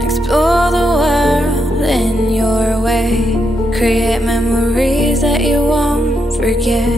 Explore the world in your way. Create memories that you won't forget.